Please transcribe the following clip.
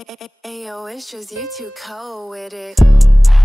Ayo, it's just you two cold with it.